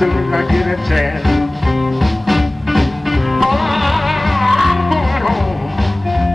soon as I get a chance. I'm going home,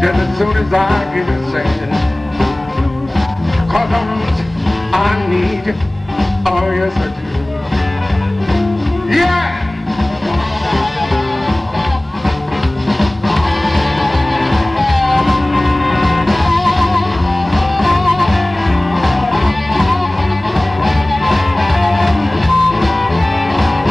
just as soon as I get a chance. Cause I'm, I need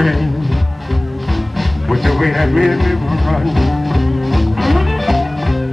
Me, with the way that red river run.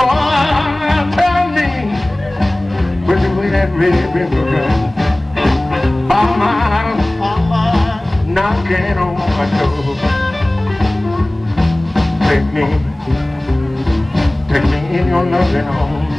Oh, tell me, with the way that red river run. Mama, knocking on my door. Take me, take me in your loving arms.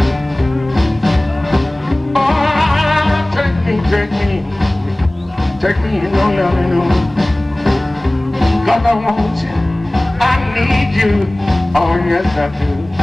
Oh, take me, take me, take me in your loving arms. I want you, I need you, oh yes I do.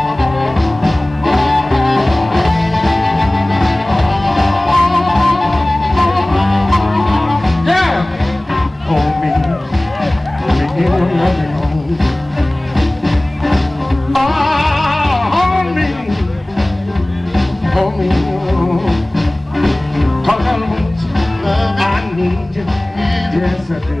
I do.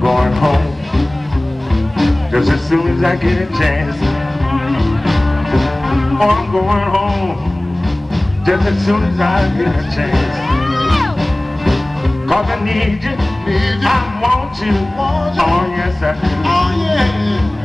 Going home, just as soon as I get a chance. Oh, I'm going home, just as soon as I get a chance. Cause I need you, I want you, oh yes I do. Oh yeah.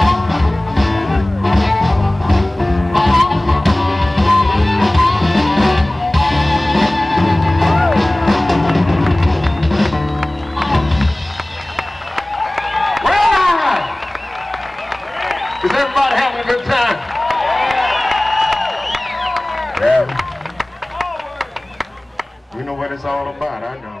All about, I know.